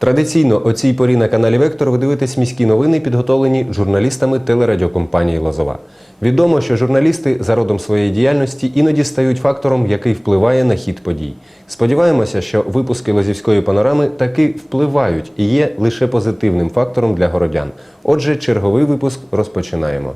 Традиційно о цій порі на каналі Вектор ви дивитесь міські новини, підготовлені журналістами телерадіокомпанії Лозова. Відомо, що журналісти за родом своєї діяльності іноді стають фактором, який впливає на хід подій. Сподіваємося, що випуски Лозівської панорами таки впливають і є лише позитивним фактором для городян. Отже, черговий випуск розпочинаємо.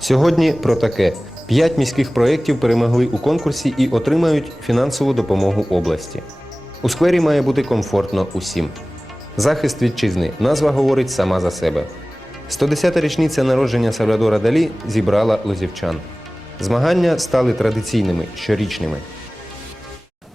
Сьогодні про таке: п'ять міських проєктів перемогли у конкурсі і отримають фінансову допомогу області. У сквері має бути комфортно усім. Захист вітчизни. Назва говорить сама за себе. 110-та річниця народження Сальвадора Далі зібрала лозівчан. Змагання стали традиційними щорічними.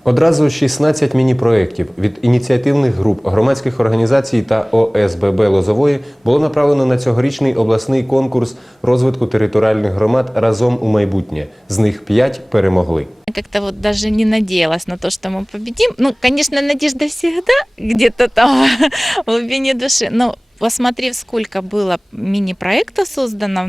Одразу 16 міні-проєктів від ініціативних груп, громадських організацій та ОСББ Лозової було направлено на цьогорічний обласний конкурс розвитку територіальних громад разом у майбутнє. З них 5 перемогли. Как-то вот даже не надеялась на то, что мы победим. Ну, конечно, надежда всегда где-то там в глубине души. Но посмотрев, сколько было мини-проектов создано в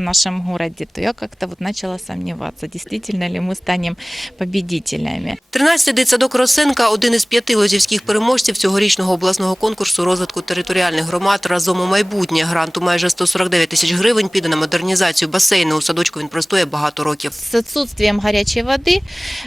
нашем городе, то я как-то вот начала сомневаться, действительно ли мы станем победителями. 13-й дитсадок Росенка – один із п'яти лозівських переможців цьогорічного обласного конкурсу розвитку територіальних громад «Разом у майбутнє». Гранту майже 149 тисяч гривень піде на модернізацію басейну. У садочку він простоє багато років. С отсутствием горячей воды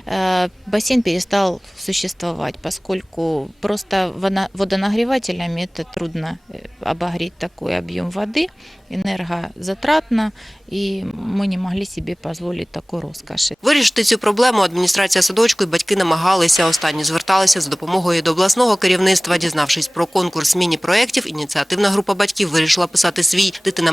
э, бассейн перестал существовать, поскольку просто воно- водонагревателями это трудно э, обогреть такой объем воды, энергозатратно, и мы не могли себе позволить такой роскоши. Вирішити цю проблему адміністрація садочку і батьки намагалися. Останні зверталися за допомогою до обласного керівництва. Дізнавшись про конкурс міні-проєктів, ініціативна група батьків вирішила писати свій «Дитина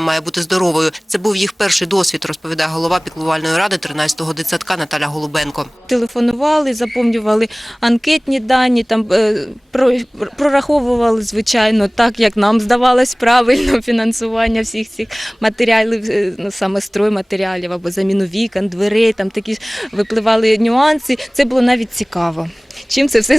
має бути здоровою». Це був їх перший досвід, розповідає голова піклувальної ради 13-го дитсадка Наталя Голубенко. телефонували, заповнювали анкетні дані, там е, про- прораховували, звичайно, так, як нам здавалось правильно фінансування всіх цих матеріалів, е, ну, саме стройматеріалів або заміну вікон, дверей, там такі випливали нюанси. Це було навіть цікаво. Чим це все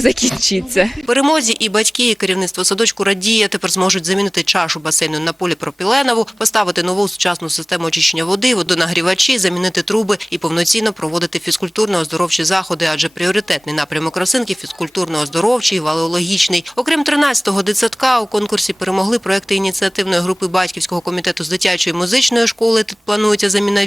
закінчиться? Перемозі і батьки, і керівництво садочку радіє. Тепер зможуть замінити чашу басейну на поліпропіленову, поставити нову сучасну систему очищення води, водонагрівачі, замінити труби і повноцінно проводити фізкультурно-оздоровчі заходи, адже пріоритетний напрямок Росинки – фізкультурно-оздоровчий, валеологічний. Окрім 13-го дитсадка, у конкурсі перемогли проекти ініціативної групи батьківського комітету з дитячої музичної школи. Тут планується заміна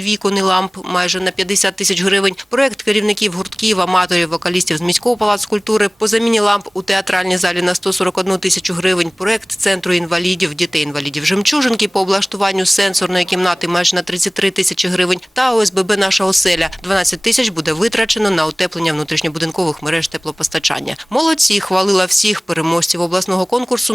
вікон і ламп майже на 50 тисяч гривень. Проект керівників гуртків, аматорів, вокалістів з міського палацу культури по заміні ламп у театральній залі на 141 тисячу гривень. Проект центру інвалідів, дітей-інвалідів Жемчужинки по облаштуванню сенсорної кімнати майже на 33 тисячі гривень. Та ОСББ «Наша оселя» 12 тисяч буде витрачено на утеплення внутрішньобудинкових мереж теплопостачання. Молодці хвалила всіх переможців обласного конкурсу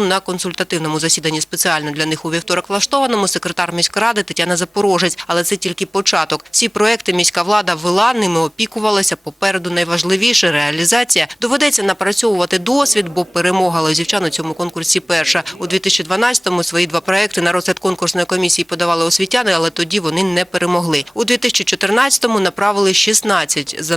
на консультативному засіданні спеціально для них у вівторок влаштованому секретар міськради Тетяна Запорожець. Але це тільки початок. Всі проекти міська влада вела, ними опікувалася. Попереду найважливіше реалізація. Доведеться напрацьовувати досвід, бо перемога лозівчан у цьому конкурсі перша. У 2012-му свої два проекти на розгляд конкурсної комісії подавали освітяни, але тоді вони не перемогли. У 2014-му направили 16 за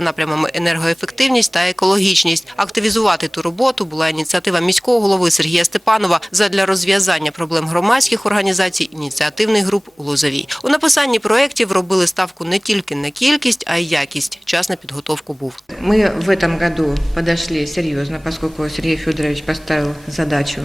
напрямами енергоефективність та екологічність. Активізувати ту роботу була ініціатива міського голови Сергія Степанова задля розв'язання проблем громадських організацій, ініціативних груп у Лозовій. У написанні проєктів робили ставку не тільки на кількість, а й якість. Час на підготовку був. Мы в этом году подошли серьезно, поскольку Сергей Федорович поставил задачу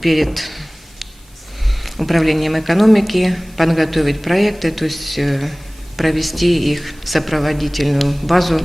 перед управлением экономики подготовить проекты, то есть э, провести их сопроводительную базу,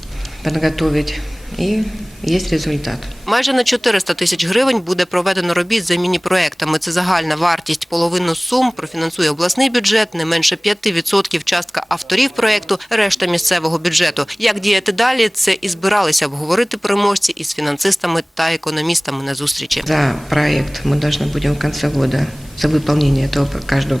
подготовить. И есть результат. Майже на 400 тисяч гривень буде проведено робіт за міні-проектами. Це загальна вартість. Половину сум профінансує обласний бюджет, не менше 5% частка авторів проекту, решта місцевого бюджету. Як діяти далі, це і збиралися обговорити переможці із фінансистами та економістами на зустрічі. За проект мы должны будем в конце года, за выполнение этого каждого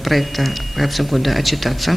проекта в конце года отчитаться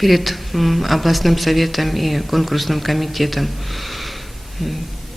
перед м, областным советом и конкурсным комитетом.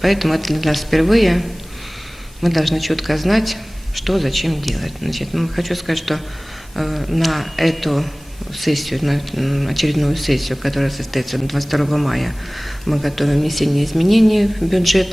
Поэтому это для нас впервые. Мы должны четко знать, что, зачем делать. Значит, ну, хочу сказать, что э, на эту сессию, на очередную сессию, которая состоится 22 мая, мы готовим внесение изменений в бюджет,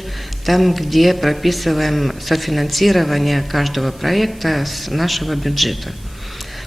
там, где прописываем софинансирование каждого проекта с нашего бюджета.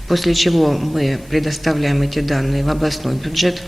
После чего мы предоставляем эти данные в областной бюджет.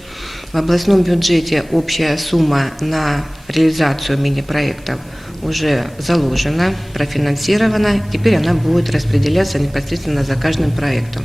В областном бюджете общая сумма на реализацию мини-проектов уже заложена, профинансирована. Теперь она будет распределяться непосредственно за каждым проектом.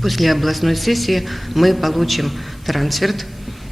После областной сессии мы получим трансферт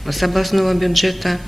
с областного бюджета,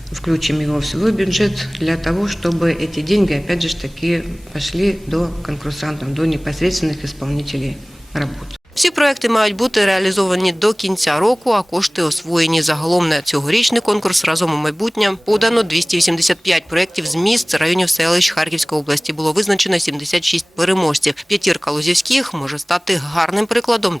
включим его в свой бюджет для того, чтобы эти деньги, опять же, таки пошли до конкурсантов, до непосредственных исполнителей работ. Всі проекти мають бути реалізовані до кінця року, а кошти освоєні. Загалом на цьогорічний конкурс разом у майбутнє подано 285 проєктів з міст районів селищ Харківської області. Було визначено 76 переможців. П'ятірка лузівських може стати гарним прикладом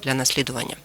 для наслідування.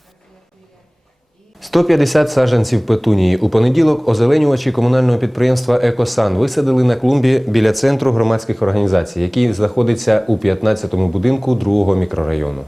150 саджанців петунії у понеділок озеленювачі комунального підприємства Екосан висадили на клумбі біля центру громадських організацій, який знаходиться у 15-му будинку другого мікрорайону.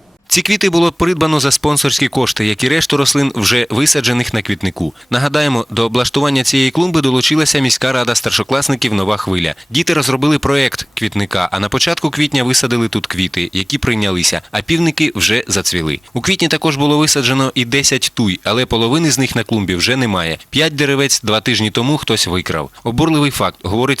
Ці квіти було придбано за спонсорські кошти, як і решту рослин, вже висаджених на квітнику. Нагадаємо, до облаштування цієї клумби долучилася міська рада старшокласників Нова хвиля. Діти розробили проект квітника, а на початку квітня висадили тут квіти, які прийнялися, а півники вже зацвіли. У квітні також було висаджено і 10 туй, але половини з них на клумбі вже немає. П'ять деревець два тижні тому хтось викрав. Обурливий факт, говорить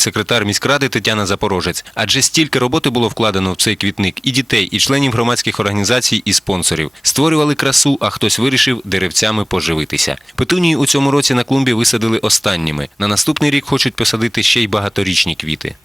секретар міськради Тетяна Запорожець. Адже стільки роботи було вкладено в цей квітник і дітей, і членів громадських організацій, і спонсорів. Створювали красу, а хтось вирішив деревцями поживитися. Петунії у цьому році на клумбі висадили останніми. На наступний рік хочуть посадити ще й багаторічні квіти.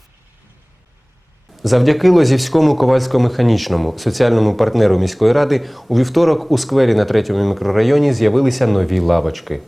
Завдяки Лозівському ковальсько-механічному соціальному партнеру міської ради у вівторок у сквері на третьому мікрорайоні з'явилися нові лавочки.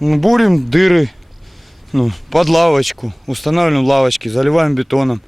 Ну, Бурим дыры ну, под лавочку, устанавливаем лавочки, заливаем бетоном,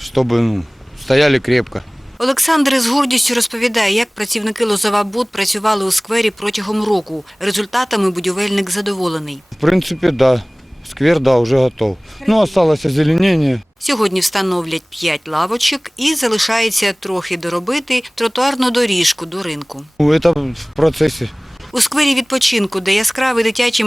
чтобы ну, стояли крепко. Олександр з гордістю розповідає, як працівники Лозова-Буд працювали у сквері протягом року. Результатами будівельник задоволений. В принципі, да, сквер, да, вже готов. Ну, залишилося озеленение. Сьогодні встановлять п'ять лавочок і залишається трохи доробити тротуарну доріжку до ринку. Це в процессе. У сквері відпочинку, де яскравий дитячий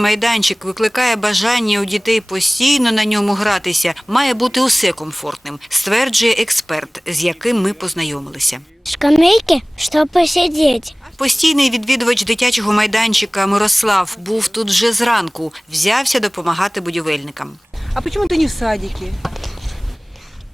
майданчик викликає бажання у дітей постійно на ньому гратися, має бути усе комфортним, стверджує експерт, з яким ми познайомилися. Скамейки, чтобы посидеть. Постійний відвідувач дитячого майданчика Мирослав був тут вже зранку, взявся допомагати будівельникам. А почему ты не в садике?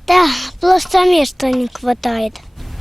Да, просто места не хватает.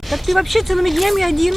Так ты вообще целыми днями один?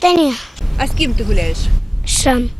Да не, А с кем ты гуляешь? сам.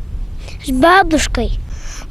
С бабушкой.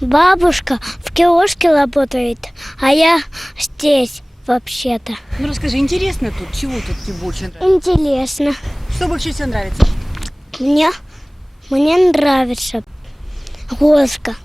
Бабушка в киоске работает, а я здесь вообще-то. Ну расскажи, интересно тут? Чего тут тебе больше нравится? Интересно. Что больше всего нравится? Мне, мне нравится Госка.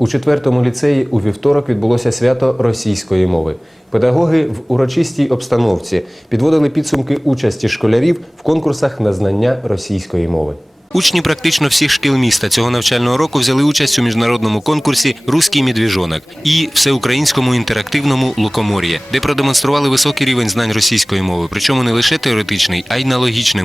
У четвертому ліцеї у вівторок відбулося свято російської мови. Педагоги в урочистій обстановці підводили підсумки участі школярів в конкурсах на знання російської мови. Учні практично всіх шкіл міста цього навчального року взяли участь у міжнародному конкурсі Руський медвіжонок і всеукраїнському інтерактивному Лукомор'я, де продемонстрували високий рівень знань російської мови, причому не лише теоретичний, а й налогічне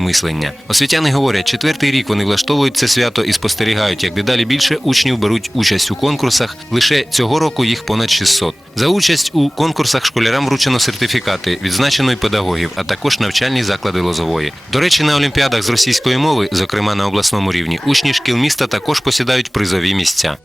мислення. Освітяни говорять, четвертий рік вони влаштовують це свято і спостерігають, як дедалі більше учнів беруть участь у конкурсах. Лише цього року їх понад 600. За участь у конкурсах школярам вручено сертифікати, відзначено й педагогів, а також навчальні заклади Лозової. До речі, на олімпіадах з російської мови, зокрема на обласному рівні, учні шкіл міста також посідають призові місця.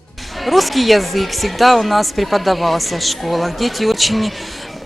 Русский язык всегда у нас преподавался в школах. Дети очень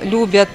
любят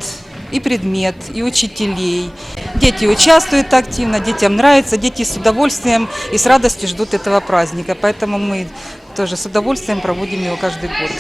и предмет, и учителей. Дети участвуют активно, детям нравится, дети с удовольствием и с радостью ждут этого праздника. Поэтому мы тоже с удовольствием проводим его каждый год.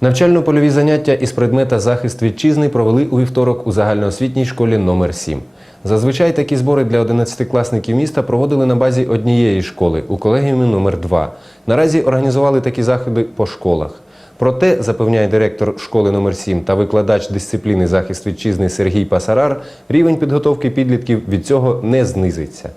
Навчально-польові заняття із предмета захист вітчизни провели у вівторок у загальноосвітній школі номер 7 Зазвичай такі збори для 11-класників міста проводили на базі однієї школи у колегіумі номер 2 Наразі організували такі заходи по школах. Проте, запевняє директор школи номер 7 та викладач дисципліни захист вітчизни Сергій Пасарар, рівень підготовки підлітків від цього не знизиться.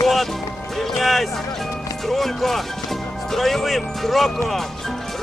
Вот, рівняйсь, струнко, строєвим кроком.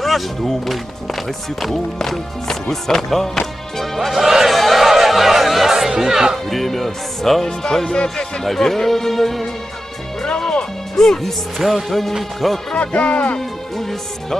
Рош! думай о секундах свысока. Наступит время, сам поймешь, наверное. Свистят они, как пули у виска.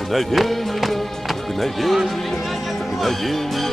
Мгновение, мгновение, мгновение.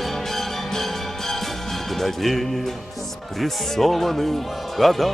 Мгновение спрессованы в года.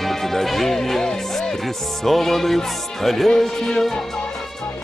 Мгновение спрессованный в столетия.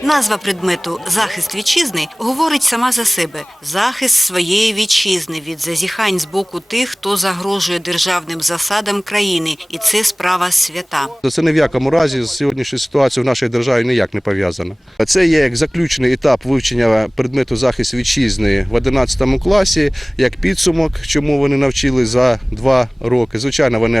Назва предмету захист вітчизни говорить сама за себе. Захист своєї вітчизни від зазіхань з боку тих, хто загрожує державним засадам країни, і це справа свята. Це ні в якому разі з сьогоднішньою ситуацією в нашій державі ніяк не пов'язано. Це є як заключний етап вивчення предмету захист вітчизни в 11 класі, як підсумок, чому вони навчили за два роки. Звичайно, вони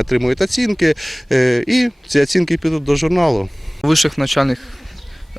отримують оцінки, е, і ці оцінки підуть до журналу. В высших начальных э,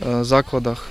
закладах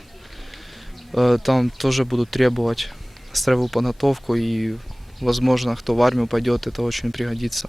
э, там тоже будут требовать строевую подготовку и, возможно, кто в армию пойдет, это очень пригодится.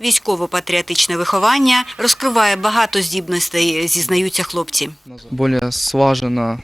Військово-патріотичне виховання розкриває багато здібностей, зізнаються хлопці. Более слаженно,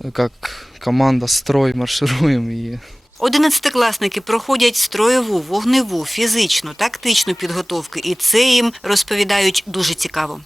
э, как команда, строй, маршируем и Одинадцятикласники проходять строєву, вогневу, фізичну, тактичну підготовку, і це їм розповідають дуже цікаво.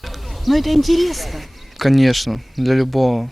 Ну это интересно. Конечно, для любого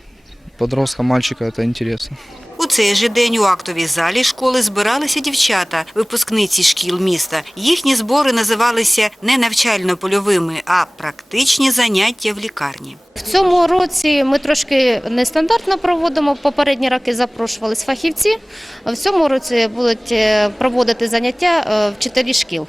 подростка, мальчика это интересно. У цей же день у актовій залі школи збиралися дівчата, випускниці шкіл міста. Їхні збори називалися не навчально-польовими, а практичні заняття в лікарні. В цьому році ми трошки нестандартно проводимо. Попередні роки запрошувались фахівці. В цьому році будуть е, проводити заняття е, вчителі шкіл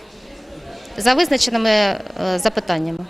за визначеними е, запитаннями.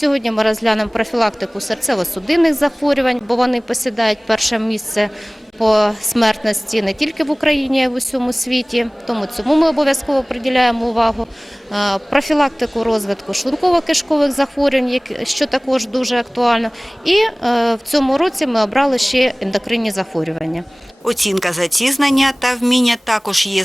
Сьогодні ми розглянемо профілактику серцево-судинних захворювань, бо вони посідають перше місце по смертності не тільки в Україні, а й в усьому світі. Тому цьому ми обов'язково приділяємо увагу. Е, Профілактику розвитку шлунково-кишкових захворювань, що також дуже актуально. І е, в цьому році ми обрали ще ендокринні захворювання. Оцінка за ці знання та вміння також є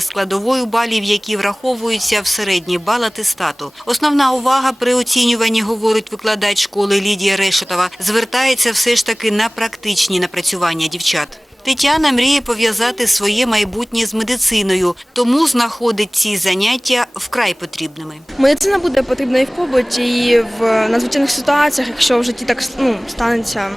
складовою балів, які враховуються в середній бал атестату. Основна увага при оцінюванні, говорить викладач школи Лідія Решетова, звертається все ж таки на практичні напрацювання дівчат. Тетяна мріє пов'язати своє майбутнє з медициною, тому знаходить ці заняття вкрай потрібними. Медицина буде потрібна і в побуті, і в надзвичайних ситуаціях, якщо в житті так ну, станеться.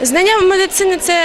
Знання медицини це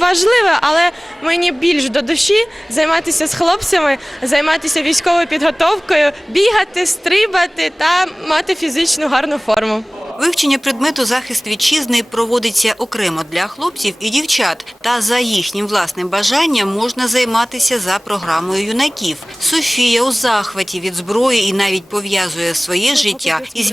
важливе, але мені більш до душі займатися з хлопцями, займатися військовою підготовкою, бігати, стрибати та мати фізичну гарну форму. Вивчення предмету захист вітчизни проводиться окремо для хлопців і дівчат. Та за їхнім власним бажанням можна займатися за програмою юнаків. Софія у захваті від зброї і навіть пов'язує своє життя із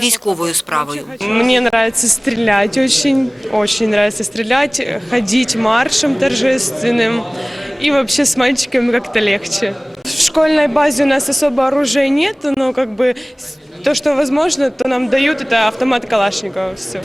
військовою справою. Мне нравится стрелять очень, очень нравится стрелять, ходить маршем торжественным. И вообще с мальчиками как-то легче. В школьной базе у нас особо оружия нет, но как то, что возможно, то нам дают, это автомат Калашникова, все.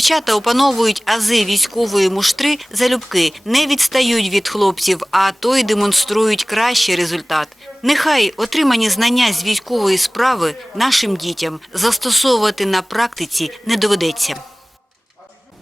Дівчата опановують ази військової муштри залюбки, не відстають від хлопців, а то й демонструють кращий результат. Нехай отримані знання з військової справи нашим дітям застосовувати на практиці не доведеться.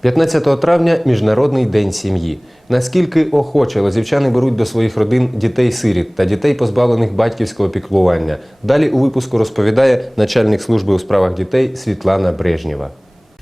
15 травня Міжнародний день сім'ї. Наскільки охоче лозівчани беруть до своїх родин дітей-сиріт та дітей, позбавлених батьківського піклування. Далі у випуску розповідає начальник служби у справах дітей Світлана Брежнєва.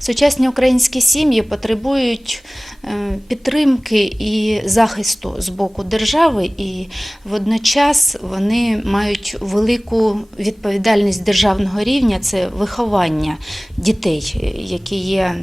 Сучасні українські сім'ї потребують е, підтримки і захисту з боку держави, і водночас вони мають велику відповідальність державного рівня це виховання дітей, е, які є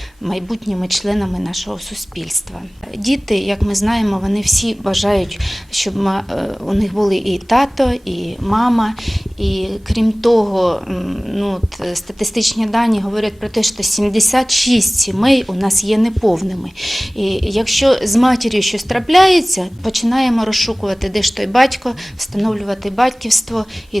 майбутніми членами нашого суспільства. Діти, як ми знаємо, вони всі бажають, щоб е, у них були і тато, і мама. І крім того, ну, е, статистичні дані говорять про те, що 76 сімей у нас є неповними. І якщо з матір'ю щось трапляється, починаємо розшукувати, де ж той батько, встановлювати батьківство, і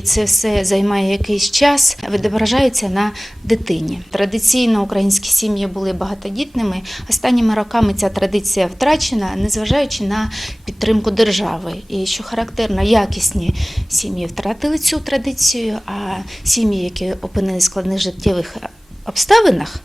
це все займає якийсь час, відображається на дитині. Традиційно українські сім'ї були багатодітними. Останніми роками ця традиція втрачена, незважаючи на підтримку держави. І що характерно, якісні сім'ї втратили цю традицію, а сім'ї, які опинилися в складних життєвих обставинах,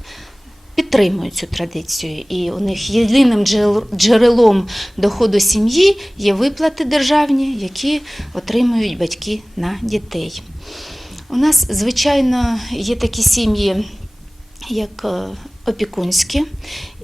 підтримують цю традицію. І у них єдиним джерелом доходу сім'ї є виплати державні, які отримують батьки на дітей. У нас, звичайно, є такі сім'ї, як е, опікунські,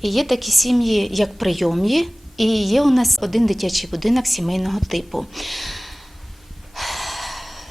і є такі сім'ї, як прийомні, і є у нас один дитячий будинок сімейного типу.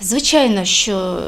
Звичайно, що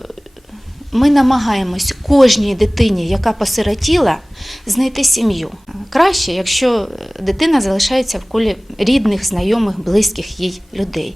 ми намагаємось кожній дитині, яка посиротіла, знайти сім'ю. Краще, якщо дитина залишається в колі рідних, знайомих, близьких їй людей.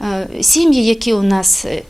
Е, Сім'ї, які у нас е,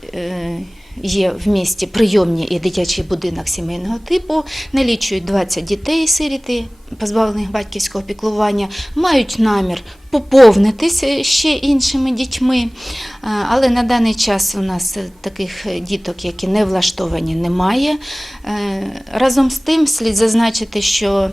є в місті прийомні і дитячий будинок сімейного типу, налічують 20 дітей сиріти, позбавлених батьківського піклування, мають намір поповнитися ще іншими дітьми. Е, Але на даний час у нас е, таких е, діток, які не влаштовані, немає. Е, Разом з тим слід зазначити, що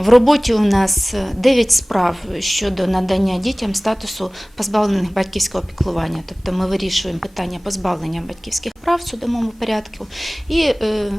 в роботі у нас 9 справ щодо надання дітям статусу позбавлених батьківського піклування. Тобто ми вирішуємо питання позбавлення батьківських прав в судовому порядку і е, е,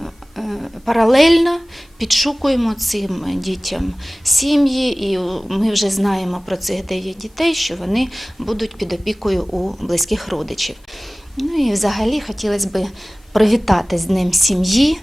паралельно підшукуємо цим дітям сім'ї, і ми вже знаємо про цих 9 дітей, що вони будуть під опікою у близьких родичів. Ну і взагалі хотілося б привітати з Днем сім'ї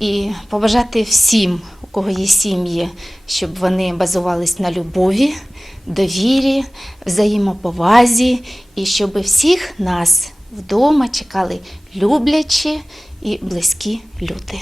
і побажати всім, у кого є сім'ї, щоб вони базувались на любові, довірі, взаємоповазі, і щоб всіх нас вдома чекали люблячі і близькі люди.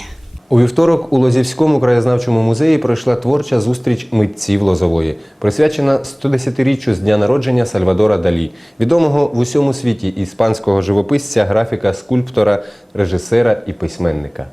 У вівторок у Лозівському краєзнавчому музеї пройшла творча зустріч митців Лозової, присвячена 110-річчю з дня народження Сальвадора Далі, відомого в усьому світі іспанського живописця, графіка, скульптора, режисера і письменника.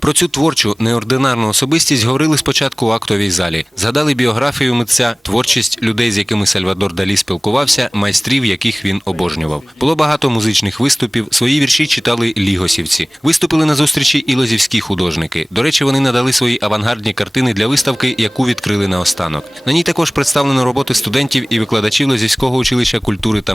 Про цю творчу неординарну особистість говорили спочатку у актовій залі. Згадали біографію митця, творчість людей, з якими Сальвадор Далі спілкувався, майстрів, яких він обожнював. Було багато музичних виступів. Свої вірші читали лігосівці. Виступили на зустрічі і лозівські художники. До речі, вони надали свої авангардні картини для виставки, яку відкрили наостанок. На ній також представлено роботи студентів і викладачів Лозівського училища культури та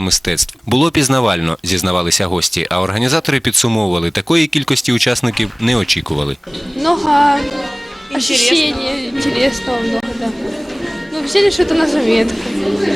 мистецтв. Було пізнавально, зізнавалися гості, а організатори підсумовували, такої кількості учасників не очікували. Много ощущений интересного много, да. Ну, взяли что-то на заметку.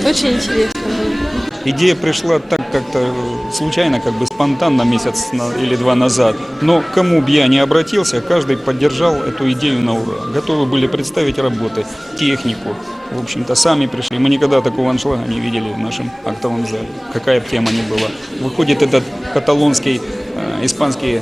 Очень интересно было. Идея пришла так как-то э, случайно, как бы спонтанно месяц или два назад. Но кому бы я ни обратился, каждый поддержал эту идею на ура. Готовы были представить работы, технику. В общем-то, сами пришли. Мы никогда такого аншлага не видели в нашем актовом зале. Какая бы тема ни была. Выходит, этот каталонский, э, испанский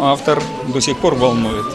автор до сих пор волнует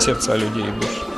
сердца людей душ.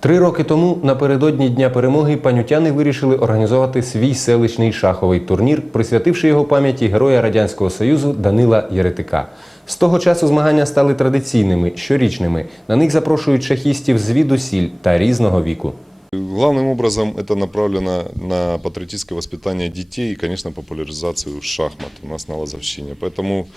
Три роки тому, напередодні Дня перемоги, панютяни вирішили організувати свій селищний шаховий турнір, присвятивши його пам'яті героя Радянського Союзу Данила Єретика. З того часу змагання стали традиційними, щорічними. На них запрошують шахістів звідусіль та різного віку. Главным образом это направлено на патриотическое воспитание детей и, конечно, популяризацию шахмат у нас на Лазовщине. Поэтому,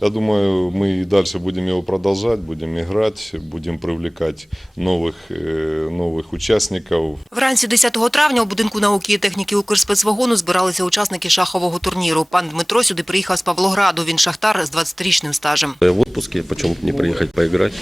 я думаю, мы и дальше будем его продолжать, будем играть, будем привлекать новых, э, новых участников. Вранці 10 травня у будинку науки і техніки Укрспецвагону збиралися учасники шахового турніру. Пан Дмитро сюди приїхав з Павлограду. Він шахтар з 20-річним стажем. В отпуске, почему не приехать поиграть?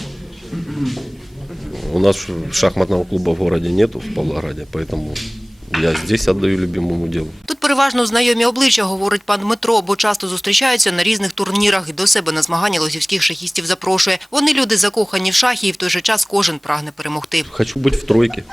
У нас шахматного клуба в городе нету, в Павлограде, поэтому я здесь отдаю любимому делу. Тут переважно знайомі обличчя, говорить пан Дмитро, бо часто зустрічаються на різних турнірах і до себе на змагання лозівських шахістів запрошує. Вони люди закохані в шахи і в той же час кожен прагне перемогти. Хочу быть в тройке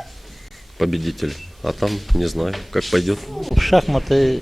победитель, а там не знаю, как пойдет. Шахматы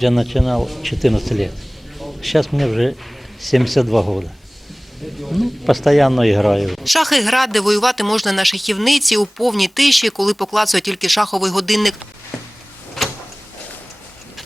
я начинал 14 лет. Сейчас мне уже 72 года. Ну, постоянно играю. Шахи гра, де воювати можна на шахівниці у повній тиші, коли поклацує тільки шаховий годинник.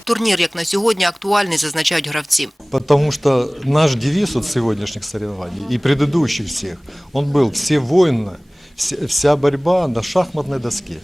Турнір, як на сьогодні, актуальний, зазначають гравці. Потому что наш девиз от сегодняшних соревнований и предыдущих всех, он был «все войны, все- вся борьба на шахматной доске».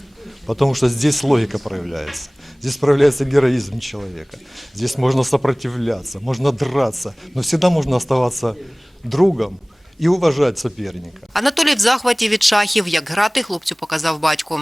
Потому что здесь логика проявляется. Здесь проявляется героизм человека. Здесь можно сопротивляться, можно драться, но всегда можно оставаться другом и уважать соперника. Анатолій в захваті від шахів. Як грати, хлопцю показав батько.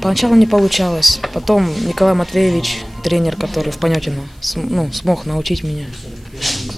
Поначалу не получалось. Потом Николай Матвеевич, тренер, который в Понятино, см- ну, смог научить меня.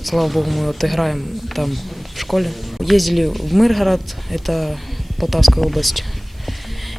Слава богу, мы вот играем там в школе. Ездили в Миргород, это Полтавская область.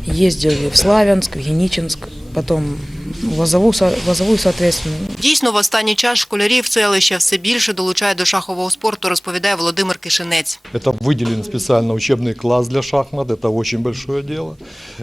Ездили в Славянск, в Геничинск, потом в Лозовую, со- в Лозовую соответственно. Дійсно, в останній час школярів селища все більше долучає до шахового спорту, розповідає Володимир Кишинець. Это выделен специально учебный класс для шахмат, это очень большое дело.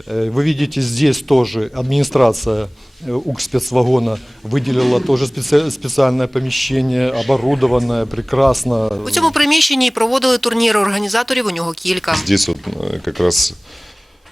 Э, Вы видите, здесь тоже администрация э, УКСпецвагона выделила тоже специ- специальное помещение, оборудованное, прекрасно. У цьому приміщенні й проводили турніри організаторів, у нього кілька. Здесь вот э, как раз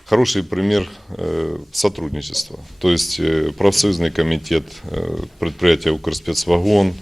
хороший пример э, сотрудничества. То есть э, профсоюзный комитет э, предприятия «Укрспецвагон»,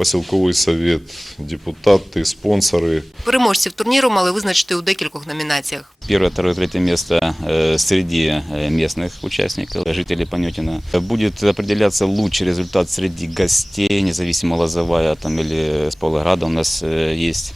поселковый совет, депутаты, спонсоры. Переможців турніру мали визначити у декількох номінаціях. Первое, второе, третье место э, среди э, местных участников, жителей Понютина. Будет определяться лучший результат среди гостей, независимо Лозовая там, или с Павлограда у нас э, есть.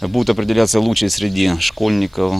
Будет определяться лучший среди школьников,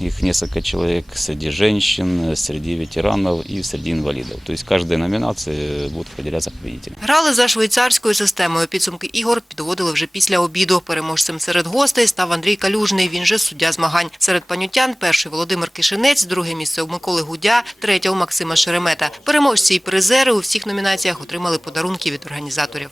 их несколько человек, среди женщин, среди ветеранов и среди инвалидов. То есть в каждой номинации будут определяться победители. Грали за швейцарською системою. Підсумки ігор підводили вже після обіду. Переможцем серед гостей став Андрій Калюжний. Він же суддя змагань. Серед панютян перший Володимир Кишинець, друге місце у Миколи Гудя, третє у Максима Шеремета. Переможці і призери у всіх номінаціях отримали подарунки від організаторів.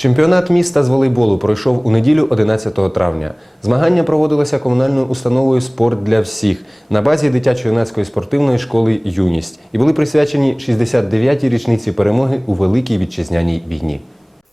Чемпіонат міста з волейболу пройшов у неділю 11 травня. Змагання проводилися комунальною установою Спорт для всіх на базі дитячо-юнацької спортивної школи Юність і були присвячені 69-й річниці перемоги у Великій вітчизняній війні.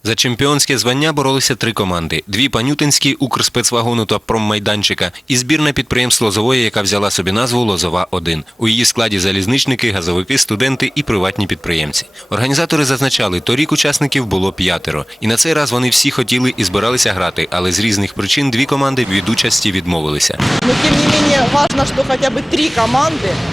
За чемпіонське звання боролися три команди: дві панютинські Укрспецвагону та проммайданчика і збірне підприємство Лозової, яка взяла собі назву Лозова 1 У її складі залізничники, газовики, студенти і приватні підприємці. Організатори зазначали, торік учасників було п'ятеро, і на цей раз вони всі хотіли і збиралися грати, але з різних причин дві команди від участі відмовилися. Но тем не менее важно, что хотя бы три команды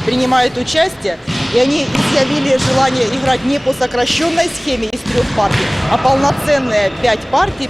принимают участие, и они изъявили желание играть не по сокращенной схеме из трех партий, а полноценные пять партий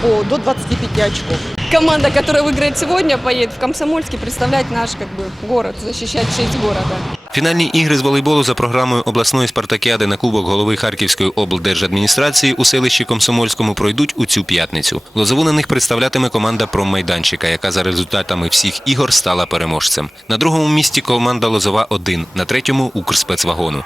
по, до 25 очков. Команда, которая выиграет сегодня, поедет в Комсомольск и представлять наш как бы, город, защищать честь города. Фінальні ігри з волейболу за програмою обласної спартакіади на кубок голови Харківської облдержадміністрації у селищі Комсомольському пройдуть у цю п'ятницю. Лозову на них представлятиме команда проммайданчика, яка за результатами всіх ігор стала переможцем. На другому місці команда Лозова 1 на третьому Укрспецвагону.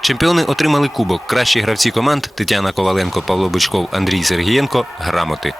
Чемпіони отримали кубок. Кращі гравці команд Тетяна Коваленко, Павло Бичков, Андрій Сергієнко грамоти.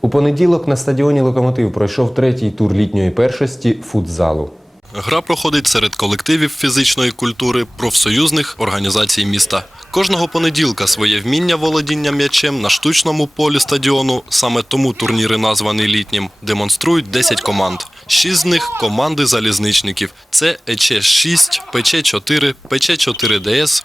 У понеділок на стадіоні Локомотив пройшов третій тур літньої першості футзалу. Гра проходить серед колективів фізичної культури профсоюзних організацій міста. Кожного понеділка своє вміння володіння м'ячем на штучному полі стадіону, саме тому турніри названі літнім, демонструють 10 команд. Шість з них команди залізничників. Це ЕЧ-6, ПЧ-4, ПЧ-4ДС,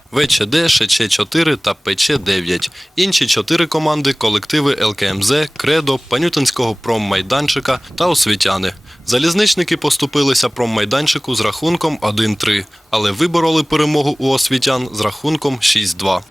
ВЧД, ШЧ-4 та ПЧ-9. Інші чотири команди – колективи ЛКМЗ, Кредо, Панютинського проммайданчика та освітяни. Залізничники поступилися проммайданчику з рахунком 1-3, але вибороли перемогу у освітян з рахунком 6-2.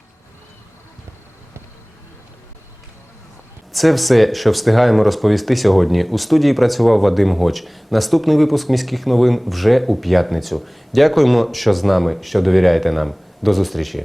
Це все, що встигаємо розповісти сьогодні. У студії працював Вадим Гоч. Наступний випуск міських новин вже у п'ятницю. Дякуємо, що з нами, що довіряєте нам. До зустрічі.